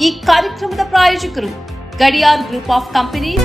ಈ ಕಾರ್ಯಕ್ರಮದ ಪ್ರಾಯೋಜಕರು ಗಡಿಯಾರ್ ಗ್ರೂಪ್ ಆಫ್ ಕಂಪನಿ.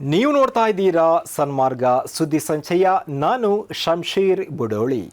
ನೀವು ನೋಡ್ತಾ ಇದ್ದೀರಾ ಸನ್ಮಾರ್ಗ ಸುದ್ದಿ ಸಂಚಯ. ನಾನು ಶಂಶೀರ್ ಬುಡೋಳಿ.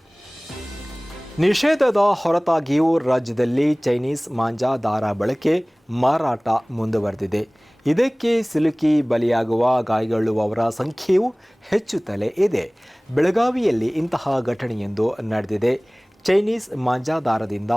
ನಿಷೇಧದ ಹೊರತಾಗಿಯೂ ರಾಜ್ಯದಲ್ಲಿ ಚೈನೀಸ್ ಮಾಂಜಾ ದಾರ ಬಳಕೆ ಮಾರಾಟ ಮುಂದುವರೆದಿದೆ. ಇದಕ್ಕೆ ಸಿಲುಕಿ ಬಲಿಯಾಗುವ ಗಾಯಗೊಳ್ಳುವವರ ಸಂಖ್ಯೆಯೂ ಹೆಚ್ಚುತ್ತಲೇ ಇದೆ. ಬೆಳಗಾವಿಯಲ್ಲಿ ಇಂತಹ ಘಟನೆಯೊಂದು ನಡೆದಿದೆ. ಚೈನೀಸ್ ಮಾಂಜಾದಾರದಿಂದ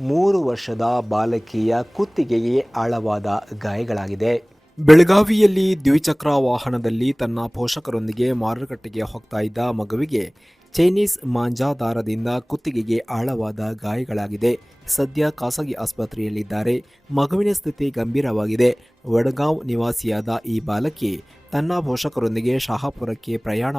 ಮೂರು ವರ್ಷದ ಬಾಲಕಿಯ ಕುತ್ತಿಗೆಗೆ ಆಳವಾದ ಗಾಯಗಳಾಗಿದೆ. ಬೆಳಗಾವಿಯಲ್ಲಿ ದ್ವಿಚಕ್ರ ವಾಹನದಲ್ಲಿ ತನ್ನ ಪೋಷಕರೊಂದಿಗೆ ಮಾರುಕಟ್ಟೆಗೆ ಹೋಗ್ತಾ ಇದ್ದ ಮಗುವಿಗೆ ಚೈನೀಸ್ ಮಾಂಜಾದಾರದಿಂದ ಕುತ್ತಿಗೆಗೆ ಆಳವಾದ ಗಾಯಗಳಾಗಿದೆ. ಸದ್ಯ ಖಾಸಗಿ ಆಸ್ಪತ್ರೆಯಲ್ಲಿದ್ದಾರೆ. ಮಗುವಿನ ಸ್ಥಿತಿ ಗಂಭೀರವಾಗಿದೆ. ವಡಗಾಂವ್ ನಿವಾಸಿಯಾದ ಈ ಬಾಲಕಿ ತನ್ನ ಪೋಷಕರೊಂದಿಗೆ ಶಹಾಪುರಕ್ಕೆ ಪ್ರಯಾಣ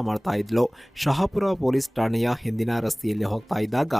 ಮಾಡ್ತಾ ಇದ್ಲು. ಶಹಾಪುರ ಪೊಲೀಸ್ ಠಾಣೆಯ ಹಿಂದಿನ ರಸ್ತೆಯಲ್ಲಿ ಹೋಗ್ತಾ ಇದ್ದಾಗ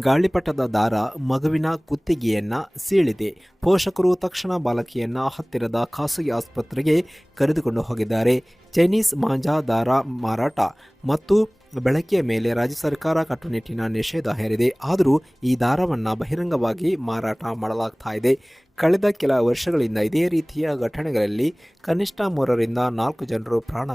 ಗಾಳಿಪಟ್ಟದ ದಾರ ಮಗುವಿನ ಕುತ್ತಿಗೆಯನ್ನ ಸೀಳಿದೆ. ಪೋಷಕರು ತಕ್ಷಣ ಬಾಲಕಿಯನ್ನ ಹತ್ತಿರದ ಖಾಸಗಿ ಆಸ್ಪತ್ರೆಗೆ ಕರೆದುಕೊಂಡು ಹೋಗಿದ್ದಾರೆ. ಚೈನೀಸ್ ಮಾಂಜಾ ದಾರ ಮಾರಾಟ ಮತ್ತು ಬಳಕೆಯ ಮೇಲೆ ರಾಜ್ಯ ಸರ್ಕಾರ ಕಟ್ಟುನಿಟ್ಟಿನ ನಿಷೇಧ ಹೇರಿದೆ. ಆದರೂ ಈ ದಾರವನ್ನು ಬಹಿರಂಗವಾಗಿ ಮಾರಾಟ ಮಾಡಲಾಗ್ತಾ ಇದೆ. ಕಳೆದ ಕೆಲ ವರ್ಷಗಳಿಂದ ಇದೇ ರೀತಿಯ ಘಟನೆಗಳಲ್ಲಿ ಕನಿಷ್ಠ ಮೂರರಿಂದ ನಾಲ್ಕು ಜನರು ಪ್ರಾಣ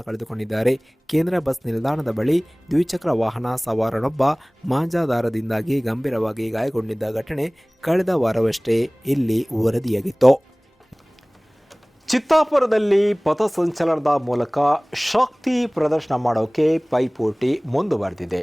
ಕಳೆದುಕೊಂಡಿದ್ದಾರೆ. ಕೇಂದ್ರ ಬಸ್ ನಿಲ್ದಾಣದ ಬಳಿ ದ್ವಿಚಕ್ರ ವಾಹನ ಸವಾರನೊಬ್ಬ ಮಾಂಜಾದಾರದಿಂದಾಗಿ ಗಂಭೀರವಾಗಿ ಗಾಯಗೊಂಡಿದ್ದ ಘಟನೆ ಕಳೆದ ವಾರವಷ್ಟೇ ಇಲ್ಲಿ ವರದಿಯಾಗಿತ್ತು. ಚಿತ್ತಾಪುರದಲ್ಲಿ ಪಥಸಂಚಲನದ ಮೂಲಕ ಶಕ್ತಿ ಪ್ರದರ್ಶನ ಮಾಡೋಕೆ ಪೈಪೋಟಿ ಮುಂದುವರೆದಿದೆ.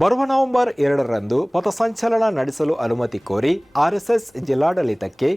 ಬರುವ ನವೆಂಬರ್ ಎರಡರಂದು ಪಥಸಂಚಲನ ನಡೆಸಲು ಅನುಮತಿ ಕೋರಿ ಆರ್ಎಸ್ಎಸ್ ಜಿಲ್ಲಾಡಳಿತಕ್ಕೆ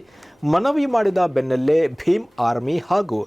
ಮನವಿ ಮಾಡಿದ ಬೆನ್ನಲ್ಲೇ ಭೀಮ್ ಆರ್ಮಿ ಹಾಗೂ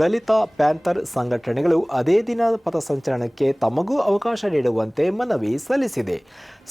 ದಲಿತ ಪ್ಯಾಂಥರ್ ಸಂಘಟನೆಗಳು ಅದೇ ದಿನ ಪಥಸಂಚಲನಕ್ಕೆ ತಮಗೂ ಅವಕಾಶ ನೀಡುವಂತೆ ಮನವಿ ಸಲ್ಲಿಸಿದೆ.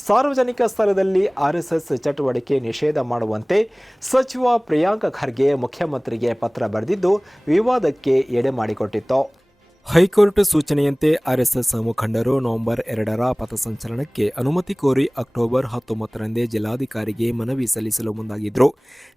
ಸಾರ್ವಜನಿಕ ಸ್ಥಳದಲ್ಲಿ ಆರ್ಎಸ್ಎಸ್ ಚಟುವಟಿಕೆ ನಿಷೇಧ ಮಾಡುವಂತೆ ಸಚಿವ ಪ್ರಿಯಾಂಕ ಖರ್ಗೆ ಮುಖ್ಯಮಂತ್ರಿಗೆ ಪತ್ರ ಬರೆದಿದ್ದು, ವಿವಾದಕ್ಕೆ ಎಡೆ ಮಾಡಿಕೊಟ್ಟಿತ್ತು. ಹೈಕೋರ್ಟ್ ಸೂಚನೆಯಂತೆ ಆರ್ಎಸ್ಎಸ್ ಮುಖಂಡರು ನವೆಂಬರ್ ಎರಡರ ಪಥಸಂಚಲನಕ್ಕೆ ಅನುಮತಿ ಕೋರಿ ಅಕ್ಟೋಬರ್ ಹತ್ತೊಂಬತ್ತರಂದೇ ಜಿಲ್ಲಾಧಿಕಾರಿಗೆ ಮನವಿ ಸಲ್ಲಿಸಲು ಮುಂದಾಗಿದ್ದರು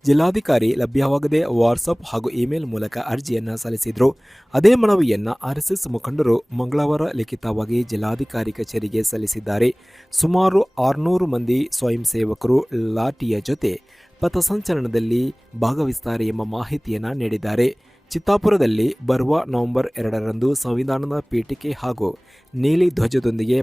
ಜಿಲ್ಲಾಧಿಕಾರಿ ಲಭ್ಯವಾಗದೆ ವಾಟ್ಸಪ್ ಹಾಗೂ ಇಮೇಲ್ ಮೂಲಕ ಅರ್ಜಿಯನ್ನು ಸಲ್ಲಿಸಿದರು. ಅದೇ ಮನವಿಯನ್ನು ಆರ್ಎಸ್ಎಸ್ ಮುಖಂಡರು ಮಂಗಳವಾರ ಲಿಖಿತವಾಗಿ ಜಿಲ್ಲಾಧಿಕಾರಿ ಕಚೇರಿಗೆ ಸಲ್ಲಿಸಿದ್ದಾರೆ. ಸುಮಾರು ಆರುನೂರು ಮಂದಿ ಸ್ವಯಂ ಸೇವಕರು ಲಾಠಿಯ ಜೊತೆ ಪಥಸಂಚಲನದಲ್ಲಿ ಭಾಗವಹಿಸುತ್ತಾರೆ ಎಂಬ ಮಾಹಿತಿಯನ್ನು ನೀಡಿದ್ದಾರೆ. ಚಿತ್ತಾಪುರದಲ್ಲಿ ಬರುವ ನವೆಂಬರ್ ಎರಡರಂದು ಸಂವಿಧಾನದ ಪೀಠಿಕೆ ಹಾಗೂ ನೀಲಿ ಧ್ವಜದೊಂದಿಗೆ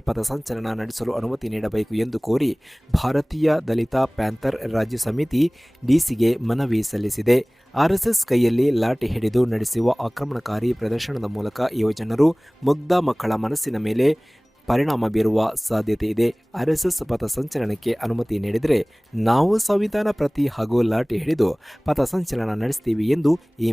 ಪಥಸಂಚಲನ ನಡೆಸಲು ಅನುಮತಿ ನೀಡಬೇಕು ಎಂದು ಕೋರಿ ಭಾರತೀಯ ದಲಿತ ಪ್ಯಾಂಥರ್ ರಾಜ್ಯ ಸಮಿತಿ ಡಿಸಿಗೆ ಮನವಿ ಸಲ್ಲಿಸಿದೆ. ಆರ್ಎಸ್ಎಸ್ ಕೈಯಲ್ಲಿ ಲಾಠಿ ಹಿಡಿದು ನಡೆಸುವ ಆಕ್ರಮಣಕಾರಿ ಪ್ರದರ್ಶನದ ಮೂಲಕ ಯುವಜನರು ಮುಗ್ಧ ಮಕ್ಕಳ ಮನಸ್ಸಿನ ಮೇಲೆ ಪರಿಣಾಮ ಬೀರುವ ಸಾಧ್ಯತೆ ಇದೆ. ಆರ್ಎಸ್ಎಸ್ ಪಥಸಂಚಲನಕ್ಕೆ ಅನುಮತಿ ನೀಡಿದರೆ ನಾವು ಸಂವಿಧಾನ ಪ್ರತಿ ಹಾಗೂ ಲಾಠಿ ಹಿಡಿದು ಪಥಸಂಚಲನ ನಡೆಸ್ತೀವಿ ಎಂದು ಈ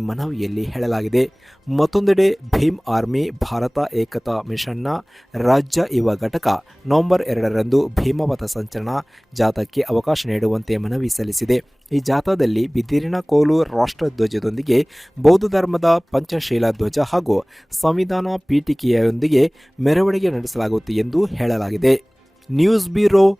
ಮನವಿಯಲ್ಲಿ ಹೇಳಲಾಗಿದೆ. ಮತ್ತೊಂದೆಡೆ ಭೀಮ್ ಆರ್ಮಿ, ಭಾರತ ಏಕತಾ ಮಿಷನ್ನ ರಾಜ್ಯ ಯುವ ಘಟಕ ನವೆಂಬರ್ ಎರಡರಂದು ಭೀಮ ಪಥಸಂಚಲನ ಜಾಥಾಕ್ಕೆ ಅವಕಾಶ ನೀಡುವಂತೆ ಮನವಿ ಸಲ್ಲಿಸಿದೆ. ಈ ಜಾಥಾದಲ್ಲಿ ಬಿದಿರಿನ ಕೋಲು ರಾಷ್ಟ್ರಧ್ವಜದೊಂದಿಗೆ ಬೌದ್ಧ ಧರ್ಮದ ಪಂಚಶೀಲ ಧ್ವಜ ಹಾಗೂ ಸಂವಿಧಾನ ಪೀಠಿಕೆಯೊಂದಿಗೆ ಮೆರವಣಿಗೆ ನಡೆಸಲಾಗುತ್ತೆ ಎಂದು ಹೇಳಲಾಗಿದೆ. News bureau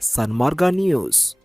Sanmarga news.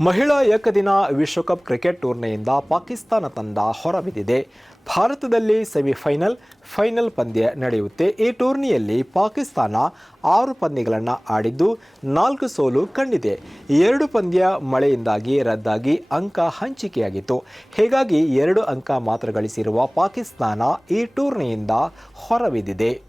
ಮಹಿಳಾ ಏಕದಿನ ವಿಶ್ವಕಪ್ ಕ್ರಿಕೆಟ್ ಟೂರ್ನಿಯಿಂದ ಪಾಕಿಸ್ತಾನ ತಂಡ ಹೊರಬಿದ್ದಿದೆ. ಭಾರತದಲ್ಲಿ ಸೆಮಿಫೈನಲ್, ಫೈನಲ್ ಪಂದ್ಯ ನಡೆಯುತ್ತೆ. ಈ ಟೂರ್ನಿಯಲ್ಲಿ ಪಾಕಿಸ್ತಾನ ಆರು ಪಂದ್ಯಗಳನ್ನು ಆಡಿದ್ದು ನಾಲ್ಕು ಸೋಲು ಕಂಡಿದೆ. ಎರಡು ಪಂದ್ಯ ಮಳೆಯಿಂದಾಗಿ ರದ್ದಾಗಿ ಅಂಕ ಹಂಚಿಕೆಯಾಗಿತ್ತು. ಹೀಗಾಗಿ ಎರಡು ಅಂಕ ಮಾತ್ರ ಗಳಿಸಿರುವ ಪಾಕಿಸ್ತಾನ ಈ ಟೂರ್ನಿಯಿಂದ ಹೊರಬಿದ್ದಿದೆ.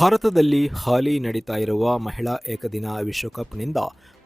ಭಾರತದಲ್ಲಿ ಹಾಲಿ ನಡೀತಾ ಇರುವ ಮಹಿಳಾ ಏಕದಿನ ವಿಶ್ವಕಪ್ನಿಂದ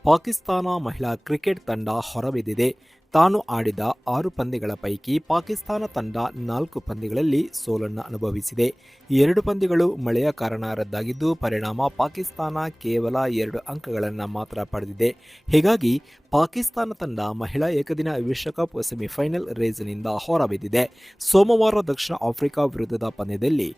ಪಾಕಿಸ್ತಾನ ಮಹಿಳಾ ಕ್ರಿಕೆಟ್ ತಂಡ ಹೊರಬಿದ್ದಿದೆ. ತಾನು ಆಡಿದ ಆರು ಪಂದ್ಯಗಳ ಪೈಕಿ ಪಾಕಿಸ್ತಾನ ತಂಡ ನಾಲ್ಕು ಪಂದ್ಯಗಳಲ್ಲಿ ಸೋಲನ್ನು ಅನುಭವಿಸಿದೆ. ಎರಡು ಪಂದ್ಯಗಳು ಮಳೆಯ ಕಾರಣ ರದ್ದಾಗಿದ್ದು, ಪರಿಣಾಮ ಪಾಕಿಸ್ತಾನ ಕೇವಲ ಎರಡು ಅಂಕಗಳನ್ನು ಮಾತ್ರ ಪಡೆದಿದೆ. ಹೀಗಾಗಿ ಪಾಕಿಸ್ತಾನ ತಂಡ ಮಹಿಳಾ ಏಕದಿನ ವಿಶ್ವಕಪ್ ಸೆಮಿಫೈನಲ್ ರೇಸ್ನಿಂದ ಹೊರಬಿದ್ದಿದೆ. ಸೋಮವಾರ ದಕ್ಷಿಣ ಆಫ್ರಿಕಾ ವಿರುದ್ಧದ ಪಂದ್ಯದಲ್ಲಿ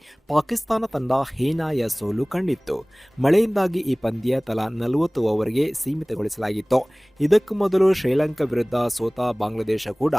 ಪಾಕಿಸ್ತಾನ ತಂಡ ಹೀನಾಯ ಸೋಲು ಕಂಡಿತ್ತು. ಮಳೆಯಿಂದಾಗಿ ಈ ಪಂದ್ಯ ತಲಾ ನಲವತ್ತು ಓವರ್ಗೆ ಸೀಮಿತಗೊಳಿಸಲಾಗಿತ್ತು. ಇದಕ್ಕೂ ಮೊದಲು ಶ್ರೀಲಂಕಾ ವಿರುದ್ಧ ಸೋತ ಬಾಂಗ್ಲಾದೇಶ ಕೂಡ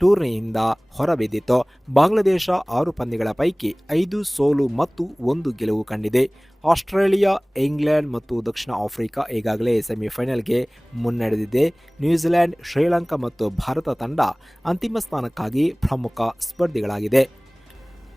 ಟೂರ್ನಿಯಿಂದ ಹೊರಬಿದ್ದಿತ್ತು. ಬಾಂಗ್ಲಾದೇಶ ಆರು ಪಂದ್ಯಗಳ ಪೈಕಿ ಐದು ಸೋಲು ಮತ್ತು ಒಂದು ಗೆಲುವು ಕಂಡಿದೆ. ಆಸ್ಟ್ರೇಲಿಯಾ, ಇಂಗ್ಲೆಂಡ್ ಮತ್ತು ದಕ್ಷಿಣ ಆಫ್ರಿಕಾ ಈಗಾಗಲೇ ಸೆಮಿಫೈನಲ್ಗೆ ಮುನ್ನಡೆದಿದೆ. ನ್ಯೂಜಿಲೆಂಡ್ ಶ್ರೀಲಂಕಾ ಮತ್ತು ಭಾರತ ತಂಡ ಅಂತಿಮ ಸ್ಥಾನಕ್ಕಾಗಿ ಪ್ರಮುಖ ಸ್ಪರ್ಧಿಗಳಾಗಿದೆ.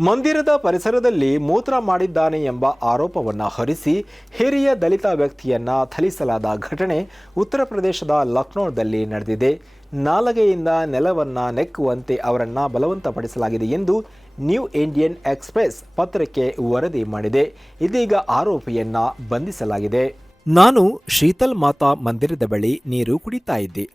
ಮಂದಿರದ ಪರಿಸರದಲ್ಲಿ ಮೂತ್ರ ಮಾಡಿದ್ದಾನೆ ಎಂಬ ಆರೋಪವನ್ನು ಹೊರಿಸಿ ಹಿರಿಯ ದಲಿತ ವ್ಯಕ್ತಿಯನ್ನ ಥಲಿಸಲಾದ ಘಟನೆ ಉತ್ತರ ಪ್ರದೇಶದ ಲಕ್ನೋದಲ್ಲಿ ನಡೆದಿದೆ. ನಾಲಗೆಯಿಂದ ನೆಲವನ್ನ ನೆಕ್ಕುವಂತೆ ಅವರನ್ನು ಬಲವಂತಪಡಿಸಲಾಗಿದೆ ಎಂದು ನ್ಯೂ ಇಂಡಿಯನ್ ಎಕ್ಸ್ಪ್ರೆಸ್ ಪತ್ರಕ್ಕೆ ವರದಿ ಮಾಡಿದೆ. ಇದೀಗ ಆರೋಪಿಯನ್ನ ಬಂಧಿಸಲಾಗಿದೆ. ನಾನು ಶೀತಲ್ ಮಾತಾ ಮಂದಿರದ ಬಳಿ ನೀರು ಕುಡಿತಾ ಇದ್ದೆ.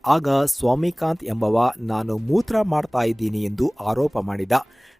ಆಗ ಸ್ವಾಮಿಕಾಂತ್ ಎಂಬವ ನಾನು ಮೂತ್ರ ಮಾಡ್ತಾ ಇದ್ದೀನಿ ಎಂದು ಆರೋಪ ಮಾಡಿದ.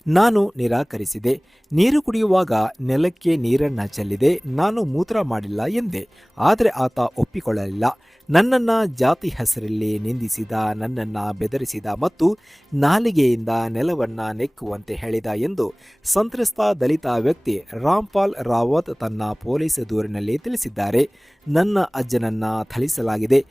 ನಾನು ನಿರಾಕರಿಸಿದೆ. ನೀರು ಕುಡಿಯುವಾಗ ನೆಲಕ್ಕೆ ನೀರನ್ನ ಚೆಲ್ಲಿದೆ. ನಾನು ಮೂತ್ರ ಮಾಡಿಲ್ಲ ಎಂದೆ. ಆದರೆ ಆತ ಒಪ್ಪಿಕೊಳ್ಳಲಿಲ್ಲ. ನನ್ನನ್ನ ಜಾತಿ ಹೆಸರಲ್ಲಿ ನಿಂದಿಸಿದ, ನನ್ನನ್ನ ಬೆದರಿಸಿದ ಮತ್ತು ನಾಲಿಗೆಯಿಂದ ನೆಲವನ್ನ ನೆಕ್ಕುವಂತೆ ಹೇಳಿದ ಎಂದು ಸಂತ್ರಸ್ತ ದಲಿತ ವ್ಯಕ್ತಿ ರಾಮ್ಪಾಲ್ ರಾವತ್ ತನ್ನ ಪೊಲೀಸ್ ದೂರಿನಲ್ಲಿ ತಿಳಿಸಿದ್ದಾರೆ. ನನ್ನ ಅಜ್ಜನನ್ನ ಥಳಿಸಲಾಗಿದೆ.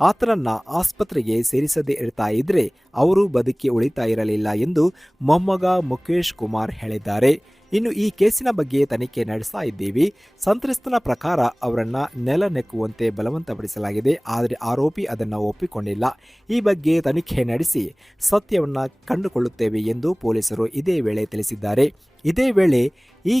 ಆತನನ್ನ ಆಸ್ಪತ್ರೆಗೆ ಸೇರಿಸದೇ ಇರ್ತಾ ಇದ್ರೆ ಅವರು ಬದುಕಿ ಉಳಿತಾ ಇರಲಿಲ್ಲ ಎಂದು ಮೊಮ್ಮಗ ಮುಖೇಶ್ ಕುಮಾರ್ ಹೇಳಿದ್ದಾರೆ. ಇನ್ನು ಈ ಕೇಸಿನ ಬಗ್ಗೆ ತನಿಖೆ ನಡೆಸ್ತಾ ಇದ್ದೀವಿ. ಸಂತ್ರಸ್ತನ ಪ್ರಕಾರ ಅವರನ್ನ ನೆಲ ನೆಕ್ಕುವಂತೆ ಬಲವಂತಪಡಿಸಲಾಗಿದೆ. ಆದರೆ ಆರೋಪಿ ಅದನ್ನು ಒಪ್ಪಿಕೊಂಡಿಲ್ಲ. ಈ ಬಗ್ಗೆ ತನಿಖೆ ನಡೆಸಿ ಸತ್ಯವನ್ನು ಕಂಡುಕೊಳ್ಳುತ್ತೇವೆ ಎಂದು ಪೊಲೀಸರು ಇದೇ ವೇಳೆ ತಿಳಿಸಿದ್ದಾರೆ. ಇದೇ ವೇಳೆ ಈ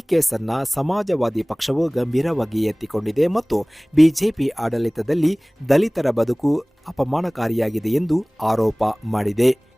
ಕೇಸನ್ನ ಸಮಾಜವಾದಿ ಪಕ್ಷವು ಗಂಭೀರವಾಗಿ ಎತ್ತಿಕೊಂಡಿದೆ ಮತ್ತು ಬಿಜೆಪಿ ಆಡಳಿತದಲ್ಲಿ ದಲಿತರ ಬದುಕು ಅಪಮಾನಕಾರಿಯಾಗಿದೆ ಎಂದು ಆರೋಪ ಮಾಡಿದೆ.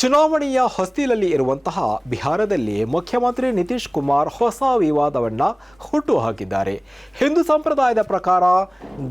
ಚುನಾವಣೆಯ ಹೊಸ್ತಿಲಲ್ಲಿ ಇರುವಂತಹ ಬಿಹಾರದಲ್ಲಿ ಮುಖ್ಯಮಂತ್ರಿ ನಿತೀಶ್ ಕುಮಾರ್ ಹೊಸ ವಿವಾದವನ್ನು ಹುಟ್ಟುಹಾಕಿದ್ದಾರೆ ಹಿಂದೂ ಸಂಪ್ರದಾಯದ ಪ್ರಕಾರ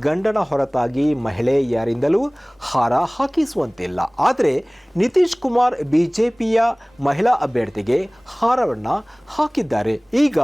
ಗಂಡನ ಹೊರತಾಗಿ ಮಹಿಳೆ ಯಾರಿಂದಲೂ ಹಾರ ಹಾಕಿಸುವಂತಿಲ್ಲ. ಆದರೆ ನಿತೀಶ್ ಕುಮಾರ್ ಬಿಜೆಪಿಯ ಮಹಿಳಾ ಅಭ್ಯರ್ಥಿಗೆ ಹಾರವನ್ನು ಹಾಕಿದ್ದಾರೆ. ಈಗ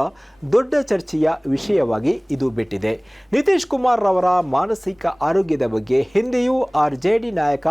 ದೊಡ್ಡ ಚರ್ಚೆಯ ವಿಷಯವಾಗಿ ಇದು ಬಿಟ್ಟಿದೆ. ನಿತೀಶ್ ಕುಮಾರ್ ರವರ ಮಾನಸಿಕ ಆರೋಗ್ಯದ ಬಗ್ಗೆ ಹಿಂದೆಯೂ ಆರ್ ಜೆ ಡಿ ನಾಯಕ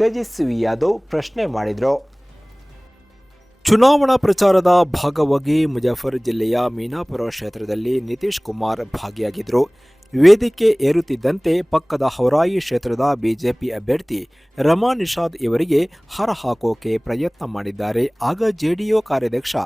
ತೇಜಸ್ವಿ ಯಾದವ್ ಪ್ರಶ್ನೆ ಮಾಡಿದ್ರು. ಚುನಾವಣಾ ಪ್ರಚಾರದ ಭಾಗವಾಗಿ ಮುಜಾಫರ್ ಜಿಲ್ಲೆಯ ಮೀನಾಪುರ ಕ್ಷೇತ್ರದಲ್ಲಿ ನಿತೀಶ್ ಕುಮಾರ್ ಭಾಗಿಯಾಗಿದ್ದರು ವೇದಿಕೆ ಏರುತ್ತಿದ್ದಂತೆ ಪಕ್ಕದ ಹೌರಾಯಿ ಕ್ಷೇತ್ರದ ಬಿಜೆಪಿ ಅಭ್ಯರ್ಥಿ ರಮಾ ನಿಷಾದ್ ಇವರಿಗೆ ಹರ ಹಾಕೋಕೆ ಪ್ರಯತ್ನ ಮಾಡಿದ್ದಾರೆ. ಆಗ ಜೆಡಿಯು ಕಾರ್ಯಾಧ್ಯಕ್ಷ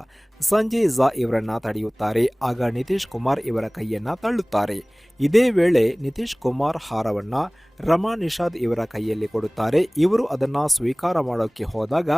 ಸಂಜಯ್ ಝಾ ಇವರನ್ನ ತಡೆಯುತ್ತಾರೆ. ಆಗ ನಿತೀಶ್ ಕುಮಾರ್ ಇವರ ಕೈಯನ್ನ ತಳ್ಳುತ್ತಾರೆ. ಇದೇ ವೇಳೆ ನಿತೀಶ್ ಕುಮಾರ್ ಹಾರವನ್ನ ರಮಾ ನಿಷಾದ್ ಇವರ ಕೈಯಲ್ಲಿ ಕೊಡುತ್ತಾರೆ. ಇವರು ಅದನ್ನ ಸ್ವೀಕಾರ ಮಾಡೋಕೆ ಹೋದಾಗ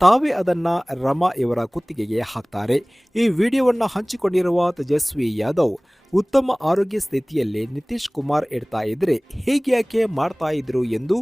ತಾವೇ ಅದನ್ನ ರಮಾ ಇವರ ಕುತ್ತಿಗೆಗೆ ಹಾಕ್ತಾರೆ. ಈ ವಿಡಿಯೋವನ್ನು ಹಂಚಿಕೊಂಡಿರುವ ತೇಜಸ್ವಿ ಯಾದವ್ ಉತ್ತಮ ಆರೋಗ್ಯ ಸ್ಥಿತಿಯಲ್ಲಿ ನಿತೀಶ್ ಕುಮಾರ್ ಇಡ್ತಾ ಇದ್ರೆ ಹೇಗೆ ಯಾಕೆ ಮಾಡ್ತಾ ಇದ್ರು ಎಂದು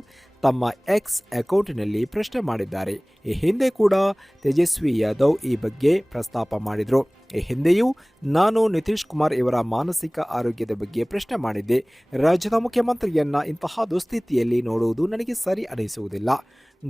ತಮ್ಮ ಎಕ್ಸ್ ಅಕೌಂಟ್ನಲ್ಲಿ ಪ್ರಶ್ನೆ ಮಾಡಿದ್ದಾರೆ. ಈ ಹಿಂದೆ ಕೂಡ ತೇಜಸ್ವಿ ಯಾದವ್ ಈ ಬಗ್ಗೆ ಪ್ರಸ್ತಾಪ ಮಾಡಿದರು. ಹಿಂದೆಯೂ ನಾನು ನಿತೀಶ್ ಕುಮಾರ್ ಇವರ ಮಾನಸಿಕ ಆರೋಗ್ಯದ ಬಗ್ಗೆ ಪ್ರಶ್ನೆ ಮಾಡಿದ್ದೆ. ರಾಜ್ಯದ ಮುಖ್ಯಮಂತ್ರಿಯನ್ನ ಇಂತಹ ದುಸ್ಥಿತಿಯಲ್ಲಿ ನೋಡುವುದು ನನಗೆ ಸರಿ ಅನಿಸುವುದಿಲ್ಲ.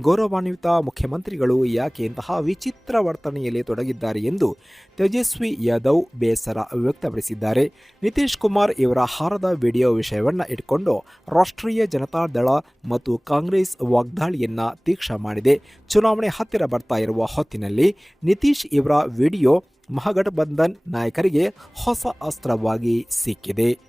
ಗೌರವಾನ್ವಿತ ಮುಖ್ಯಮಂತ್ರಿಗಳು ಯಾಕೆ ಇಂತಹ ವಿಚಿತ್ರ ವರ್ತನೆಯಲ್ಲಿ ತೊಡಗಿದ್ದಾರೆ ಎಂದು ತೇಜಸ್ವಿ ಯಾದವ್ ಬೇಸರ ವ್ಯಕ್ತಪಡಿಸಿದ್ದಾರೆ. ನಿತೀಶ್ ಕುಮಾರ್ ಇವರ ಹಾರದ ವಿಡಿಯೋ ವಿಷಯವನ್ನು ಇಟ್ಕೊಂಡು ರಾಷ್ಟ್ರೀಯ ಜನತಾ ದಳ ಮತ್ತು ಕಾಂಗ್ರೆಸ್ ವಾಗ್ದಾಳಿಯನ್ನ ತೀಕ್ಷ ಮಾಡಿದೆ. ಚುನಾವಣೆ ಹತ್ತಿರ ಬರ್ತಾ ಇರುವ ಹೊತ್ತಿನಲ್ಲಿ ನಿತೀಶ್ ಇವರ ವಿಡಿಯೋ ಮಹಾಗಠಬಂಧನ್ ನಾಯಕರಿಗೆ ಹೊಸ ಅಸ್ತ್ರವಾಗಿ ಸಿಕ್ಕಿದೆ.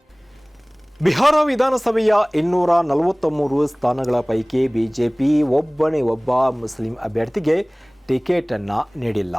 ಬಿಹಾರ ವಿಧಾನಸಭೆಯ ಇನ್ನೂರ ನಲವತ್ತ ಮೂರು ಸ್ಥಾನಗಳ ಪೈಕಿ ಬಿಜೆಪಿ ಒಬ್ಬನೇ ಒಬ್ಬ ಮುಸ್ಲಿಂ ಅಭ್ಯರ್ಥಿಗೆ ಟಿಕೆಟ್ ಅನ್ನ ನೀಡಿಲ್ಲ.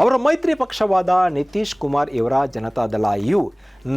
ಅವರ ಮೈತ್ರಿ ಪಕ್ಷವಾದ ನಿತೀಶ್ ಕುಮಾರ್ ಇವರ ಜನತಾದಳ ಯು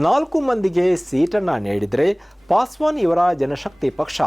ನಾಲ್ಕು ಮಂದಿಗೆ ಸೀಟನ್ನು ನೀಡಿದರೆ ಪಾಸ್ವಾನ್ ಇವರ ಜನಶಕ್ತಿ ಪಕ್ಷ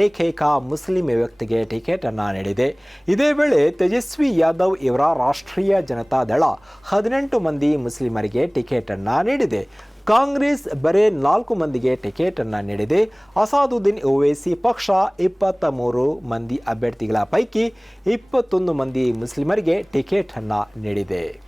ಏಕೈಕ ಮುಸ್ಲಿಂ ವ್ಯಕ್ತಿಗೆ ಟಿಕೆಟನ್ನು ನೀಡಿದೆ. ಇದೇ ವೇಳೆ ತೇಜಸ್ವಿ ಯಾದವ್ ಇವರ ರಾಷ್ಟ್ರೀಯ ಜನತಾದಳ ಹದಿನೆಂಟು ಮಂದಿ ಮುಸ್ಲಿಮರಿಗೆ ಟಿಕೆಟನ್ನು ನೀಡಿದೆ. ಕಾಂಗ್ರೆಸ್ ಬರೇ ನಾಲ್ಕು ಮಂದಿಗೆ ಟಿಕೆಟ್ ಅನ್ನ ನೀಡಿದೆ. ಅಸಾದುದ್ದೀನ್ ಓವೈಸಿ ಪಕ್ಷ ಇಪ್ಪತ್ತ ಮೂರು ಮಂದಿ ಅಭ್ಯರ್ಥಿಗಳ ಪೈಕಿ ಇಪ್ಪತ್ತೊಂದು ಮಂದಿ ಮುಸ್ಲಿಮರಿಗೆ ಟಿಕೆಟ್ ಅನ್ನ ನೀಡಿದೆ.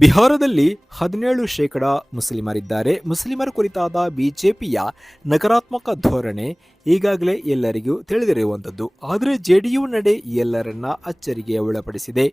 ಬಿಹಾರದಲ್ಲಿ ಹದಿನೇಳು ಶೇಕಡ ಮುಸ್ಲಿಮರಿದ್ದಾರೆ. ಮುಸ್ಲಿಮರ ಕುರಿತಾದ ಬಿಜೆಪಿಯ ನಕಾರಾತ್ಮಕ ಧೋರಣೆ ಈಗಾಗಲೇ ಎಲ್ಲರಿಗೂ ತಿಳಿದಿರುವಂಥದ್ದು. ಆದರೆ ಜೆಡಿಯು ನಡೆ ಎಲ್ಲರನ್ನ ಅಚ್ಚರಿಗೆ ಒಳಪಡಿಸಿದೆ.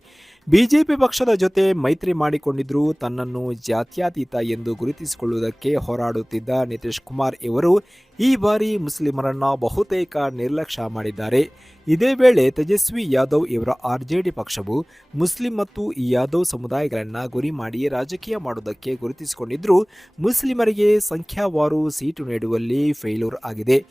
ಬಿಜೆಪಿ ಪಕ್ಷದ ಜೊತೆ ಮೈತ್ರಿ ಮಾಡಿಕೊಂಡಿದ್ದರೂ ತನ್ನನ್ನು ಜಾತ್ಯಾತೀತ ಎಂದು ಗುರುತಿಸಿಕೊಳ್ಳುವುದಕ್ಕೆ ಹೋರಾಡುತ್ತಿದ್ದ ನಿತೀಶ್ ಕುಮಾರ್ ಇವರು ಈ ಬಾರಿ ಮುಸ್ಲಿಮರನ್ನ ಬಹುತೇಕ ನಿರ್ಲಕ್ಷ್ಯ ಮಾಡಿದ್ದಾರೆ. ಇದೇ ವೇಳೆ ತೇಜಸ್ವಿ ಯಾದವ್ ಇವರ ಆರ್ಜೆಡಿ ಪಕ್ಷವು ಮುಸ್ಲಿಂ ಮತ್ತು ಯಾದವ್ ಸಮುದಾಯಗಳನ್ನು ಗುರಿ ಮಾಡಿ ರಾಜಕೀಯ ಮಾಡುವುದಕ್ಕೆ ಗುರುತಿಸಿಕೊಂಡಿದ್ದರೂ ಮುಸ್ಲಿಮರಿಗೆ ಸಂಖ್ಯಾವಾರು ಸೀಟು ನೀಡುವಲ್ಲಿ ಫೇಲ್ಯೂರ್ ಆಗಿದೆ.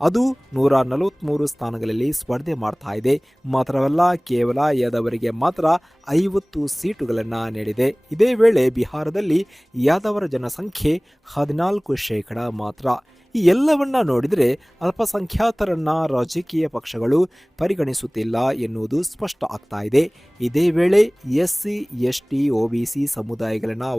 ಅದು ನೂರ ನಲವತ್ತ್ಮೂರು ಸ್ಥಾನಗಳಲ್ಲಿ ಸ್ಪರ್ಧೆ ಮಾಡ್ತಾ ಇದೆ. ಮಾತ್ರವಲ್ಲ, ಕೇವಲ ಯಾದವರಿಗೆ ಮಾತ್ರ ಐವತ್ತು ಸೀಟುಗಳನ್ನು ನೀಡಿದೆ. ಇದೇ ವೇಳೆ ಬಿಹಾರದಲ್ಲಿ ಯಾದವರ ಜನಸಂಖ್ಯೆ ಹದಿನಾಲ್ಕು ಶೇಕಡ ಮಾತ್ರ. ಈ ಎಲ್ಲವನ್ನ ನೋಡಿದರೆ ಅಲ್ಪಸಂಖ್ಯಾತರನ್ನ ರಾಜಕೀಯ ಪಕ್ಷಗಳು ಪರಿಗಣಿಸುತ್ತಿಲ್ಲ ಎನ್ನುವುದು ಸ್ಪಷ್ಟ ಆಗ್ತಾ ಇದೆ. ಇದೇ ವೇಳೆ ಎಸ್ಸಿ, ಎಸ್ಟಿ, ಒಬಿಸಿ ಸಮುದಾಯಗಳನ್ನು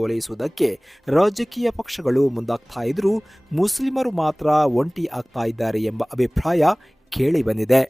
ಒಲೈಸುವುದಕ್ಕೆ ರಾಜಕೀಯ ಪಕ್ಷಗಳು ಮುಂದಾಗ್ತಾ ಇದ್ರೂ ಮುಸ್ಲಿಮರು ಮಾತ್ರ ಒಂಟಿ ಆಗ್ತಾ ಇದ್ದಾರೆ ಎಂಬ ಅಭಿಪ್ರಾಯ ಕೇಳಿಬಂದಿದೆ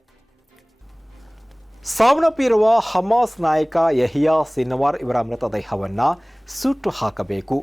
ಸಾವನ್ನಪ್ಪಿರುವ ಹಮಾಸ್ ನಾಯಕ ಯಹಿಯಾ ಸಿನ್ವಾರ್ ಇವರ ಮೃತದೇಹವನ್ನು ಸುಟ್ಟು ಹಾಕಬೇಕು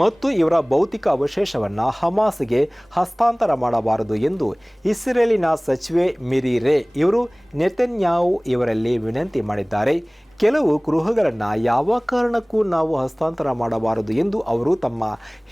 ಮತ್ತು ಇವರ ಭೌತಿಕ ಅವಶೇಷವನ್ನು ಹಮಾಸ್ಗೆ ಹಸ್ತಾಂತರ ಮಾಡಬಾರದು ಎಂದು ಇಸ್ರೇಲಿನ ಸಚಿವೆ ಮಿರಿ ರೇ ಇವರು ನೆತನ್ಯಾವು ಇವರಲ್ಲಿ ವಿನಂತಿ ಮಾಡಿದ್ದಾರೆ. ಕೆಲವು ಗೃಹಗಳನ್ನು ಯಾವ ಕಾರಣಕ್ಕೂ ನಾವು ಹಸ್ತಾಂತರ ಮಾಡಬಾರದು ಎಂದು ಅವರು ತಮ್ಮ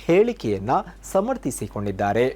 ಹೇಳಿಕೆಯನ್ನು ಸಮರ್ಥಿಸಿಕೊಂಡಿದ್ದಾರೆ.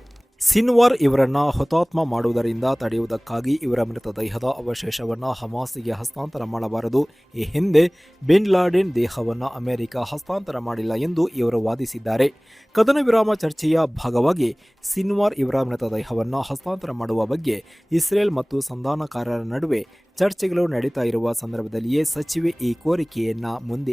ಸಿನ್ವಾರ್ ಇವರನ್ನ ಹುತಾತ್ಮ ಮಾಡುವುದರಿಂದ ತಡೆಯುವುದಕ್ಕಾಗಿ ಇವರ ಮೃತದೇಹದ ಅವಶೇಷವನ್ನು ಹಮಾಸಿಗೆ ಹಸ್ತಾಂತರ ಮಾಡಬಾರದು. ಈ ಹಿಂದೆ ಬಿನ್ ಲಾಡೆನ್ ದೇಹವನ್ನು ಅಮೆರಿಕ ಹಸ್ತಾಂತರ ಮಾಡಿಲ್ಲ ಎಂದು ಇವರು ವಾದಿಸಿದ್ದಾರೆ. ಕದನ ವಿರಾಮ ಚರ್ಚೆಯ ಭಾಗವಾಗಿ ಸಿನ್ವಾರ್ ಇವರ ಮೃತದೇಹವನ್ನು ಹಸ್ತಾಂತರ ಮಾಡುವ ಬಗ್ಗೆ ಇಸ್ರೇಲ್ ಮತ್ತು ಸಂಧಾನಕಾರರ ನಡುವೆ ಚರ್ಚೆಗಳು ನಡೀತಾ ಇರುವ ಸಂದರ್ಭದಲ್ಲಿಯೇ ಸಚಿವೆ ಈ ಕೋರಿಕೆಯನ್ನ ಮುಂದೆ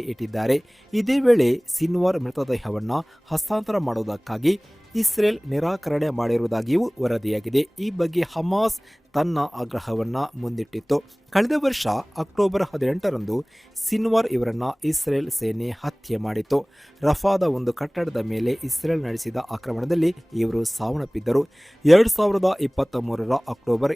ಇಟ್ಟಿದ್ದಾರೆ. ಇದೇ ವೇಳೆ ಸಿನ್ವಾರ್ ಮೃತದೇಹವನ್ನು ಹಸ್ತಾಂತರ ಮಾಡುವುದಕ್ಕಾಗಿ ಇಸ್ರೇಲ್ ನಿರಾಕರಣೆ ಮಾಡಿರುವುದಾಗಿಯೂ ವರದಿಯಾಗಿದೆ. ಈ ಬಗ್ಗೆ ಹಮಾಸ್ ತನ್ನ ಆಗ್ರಹವನ್ನು ಮುಂದಿಟ್ಟಿತ್ತು. ಕಳೆದ ವರ್ಷ ಅಕ್ಟೋಬರ್ ಹದಿನೆಂಟರಂದು ಸಿನ್ವಾರ್ ಇವರನ್ನು ಇಸ್ರೇಲ್ ಸೇನೆ ಹತ್ಯೆ ಮಾಡಿತ್ತು. ರಫಾದ ಒಂದು ಕಟ್ಟಡದ ಮೇಲೆ ಇಸ್ರೇಲ್ ನಡೆಸಿದ ಆಕ್ರಮಣದಲ್ಲಿ ಇವರು ಸಾವನ್ನಪ್ಪಿದ್ದರು. ಎರಡು ಸಾವಿರದ ಇಪ್ಪತ್ತ ಮೂರರ ಅಕ್ಟೋಬರ್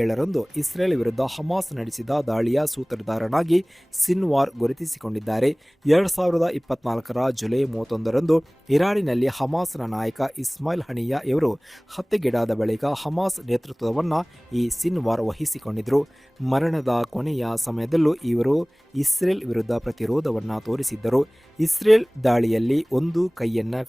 ಏಳರಂದು ಇಸ್ರೇಲ್ ವಿರುದ್ಧ ಹಮಾಸ್ ನಡೆಸಿದ ದಾಳಿಯ ಸೂತ್ರಧಾರನಾಗಿ ಸಿನ್ವಾರ್ ಗುರುತಿಸಿಕೊಂಡಿದ್ದಾರೆ. ಎರಡು ಸಾವಿರದ ಇಪ್ಪತ್ನಾಲ್ಕರ ಜುಲೈ ಮೂವತ್ತೊಂದರಂದು ಇರಾನಿನಲ್ಲಿ ಹಮಾಸ್ನ ನಾಯಕ ಇಸ್ಮಾಯಿಲ್ ಹನಿಯಾ ಇವರು ಹತ್ಯೆಗೀಡಾದ ಬಳಿಕ ಹಮಾಸ್ ನೇತೃತ್ವವನ್ನು ಈ ಸಿನ್ವಾರ್ ವಹಿಸಿಕೊಂಡಿದ್ದರು ಮರಣದ ಕೊನೆಯ ಸಮಯದಲ್ಲೂ ಇವರು ಇಸ್ರೇಲ್ ವಿರುದ್ಧ ಪ್ರತಿರೋಧವನ್ನು ತೋರಿಸಿದ್ದರು. ಇಸ್ರೇಲ್ ದಾಳಿಯಲ್ಲಿ ಒಂದು ಕೈಯನ್ನು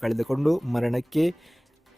ಕಳೆದುಕೊಂಡು ಮರಣಕ್ಕೆ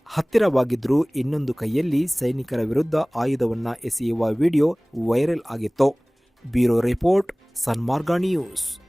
ಹತ್ತಿರವಾಗಿದ್ದರೂ ಇನ್ನೊಂದು ಕೈಯಲ್ಲಿ ಸೈನಿಕರ ವಿರುದ್ಧ ಆಯುಧವನ್ನು ಎಸೆಯುವ ವಿಡಿಯೋ ವೈರಲ್ ಆಗಿತ್ತು. Bureau report Sanmarga news.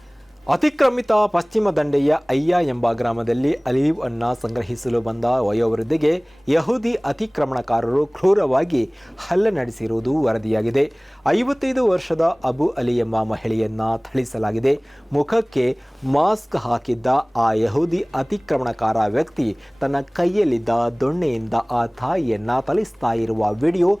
ಅತಿಕ್ರಮಿತ ಪಶ್ಚಿಮ ದಂಡೆಯ ಅಯ್ಯ ಎಂಬ ಗ್ರಾಮದಲ್ಲಿ ಅಲೀವ್ ಅನ್ನ ಸಂಗ್ರಹಿಸಲು ಬಂದ ವಯೋವೃದ್ಧಿಗೆ ಯಹೂದಿ ಅತಿಕ್ರಮಣಕಾರರು ಕ್ರೂರವಾಗಿ ಹಲ್ಲೆ ನಡೆಸಿರುವುದು ವರದಿಯಾಗಿದೆ. ಐವತ್ತೈದು ವರ್ಷದ ಅಬು ಅಲಿ ಎಂಬ ಮಹಿಳೆಯನ್ನ ಥಳಿಸಲಾಗಿದೆ. ಮುಖಕ್ಕೆ ಮಾಸ್ಕ್ ಹಾಕಿದ್ದ ಆ ಯಹೂದಿ ಅತಿಕ್ರಮಣಕಾರ ವ್ಯಕ್ತಿ ತನ್ನ ಕೈಯಲ್ಲಿದ್ದ ದೊಣ್ಣೆಯಿಂದ ಆ ತಾಯಿಯನ್ನ ಥಳಿಸ್ತಾ ಇರುವ ವಿಡಿಯೋ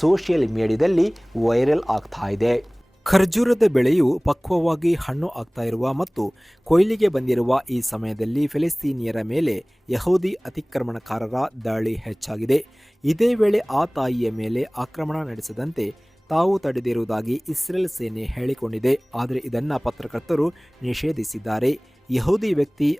ಸೋಷಿಯಲ್ ಮೀಡಿಯಾದಲ್ಲಿ ವೈರಲ್ ಆಗ್ತಾ ಇದೆ. ಖರ್ಜೂರದ ಬೆಳೆಯು ಪಕ್ವವಾಗಿ ಹಣ್ಣು ಆಗ್ತಾ ಇರುವ ಮತ್ತು ಕೊಯ್ಲಿಗೆ ಬಂದಿರುವ ಈ ಸಮಯದಲ್ಲಿ ಫಿಲಿಸ್ತೀನಿಯರ ಮೇಲೆ ಯಹೂದಿ ಅತಿಕ್ರಮಣಕಾರರ ದಾಳಿ ಹೆಚ್ಚಾಗಿದೆ. ಇದೇ ವೇಳೆ ಆ ತಾಯಿಯ ಮೇಲೆ ಆಕ್ರಮಣ ನಡೆಸದಂತೆ ತಾವು ತಡೆದಿರುವುದಾಗಿ ಇಸ್ರೇಲ್ ಸೇನೆ ಹೇಳಿಕೊಂಡಿದೆ. ಆದರೆ ಇದನ್ನು ಪತ್ರಕರ್ತರು ನಿಷೇಧಿಸಿದ್ದಾರೆ. ಯಹೂದಿ ವ್ಯಕ್ತಿ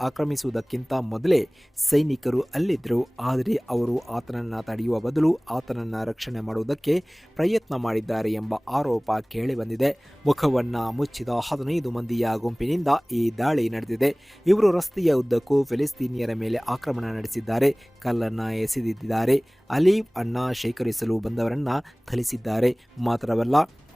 ಆಕ್ರಮಿಸುವುದಕ್ಕಿಂತ ಮೊದಲೇ ಸೈನಿಕರು ಅಲ್ಲಿದ್ದರು. ಆದರೆ ಅವರು ಆತನನ್ನು ತಡೆಯುವ ಬದಲು ಆತನನ್ನು ರಕ್ಷಣೆ ಮಾಡುವುದಕ್ಕೆ ಪ್ರಯತ್ನ ಮಾಡಿದ್ದಾರೆ ಎಂಬ ಆರೋಪ ಕೇಳಿಬಂದಿದೆ. ಮುಖವನ್ನು ಮುಚ್ಚಿದ ಹದಿನೈದು ಮಂದಿಯ ಗುಂಪಿನಿಂದ ಈ ದಾಳಿ ನಡೆದಿದೆ. ಇವರು ರಸ್ತೆಯ ಉದ್ದಕ್ಕೂ ಫಿಲಿಸ್ತೀನಿಯರ ಮೇಲೆ ಆಕ್ರಮಣ ನಡೆಸಿದ್ದಾರೆ. ಕಲ್ಲನ್ನು ಎಸೆದಿದ್ದಾರೆ. ಅಲೀವ್ ಅಣ್ಣ ಶೇಖರಿಸಲು ಬಂದವರನ್ನು ಥಲಿಸಿದ್ದಾರೆ ಮಾತ್ರವಲ್ಲ,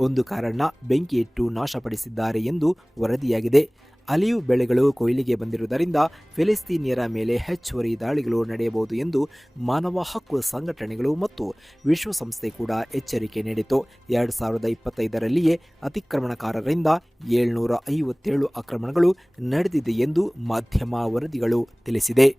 ಒಂದು ಕಾರಣ ಬೆಂಕಿ ಇಟ್ಟು ನಾಶಪಡಿಸಿದ್ದಾರೆ ಎಂದು ವರದಿಯಾಗಿದೆ. ಅಲಿವ್ ಬೆಳೆಗಳು ಕೊಯ್ಲಿಗೆ ಬಂದಿರುವುದರಿಂದ ಫಿಲಿಸ್ತೀನಿಯರ ಮೇಲೆ ಹೆಚ್ಚುವರಿ ದಾಳಿಗಳು ನಡೆಯಬಹುದು ಎಂದು ಮಾನವ ಹಕ್ಕು ಸಂಘಟನೆಗಳು ಮತ್ತು ವಿಶ್ವಸಂಸ್ಥೆ ಕೂಡ ಎಚ್ಚರಿಕೆ ನೀಡಿತು ಎರಡು ಸಾವಿರದ ಇಪ್ಪತ್ತೈದರಲ್ಲಿಯೇ ಅತಿಕ್ರಮಣಕಾರರಿಂದ ಏಳ್ನೂರ ಐವತ್ತೇಳು ಆಕ್ರಮಣಗಳು ನಡೆದಿದೆ ಎಂದು ಮಾಧ್ಯಮ ವರದಿಗಳು ತಿಳಿಸಿದೆ.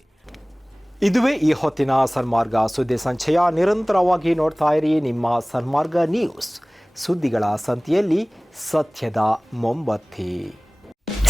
ಇದುವೇ ಈ ಹೊತ್ತಿನ ಸನ್ಮಾರ್ಗ. ಸುದ್ದಿ ಸಂಚಯ ನಿರಂತರವಾಗಿ ನೋಡ್ತಾ ಇರಿ. ನಿಮ್ಮ ಸನ್ಮಾರ್ಗ ನ್ಯೂಸ್. ಸುದ್ದಿಗಳ ಸಂತಿಯಲ್ಲಿ ಸತ್ಯದ ಮೊಂಬತ್ತಿ.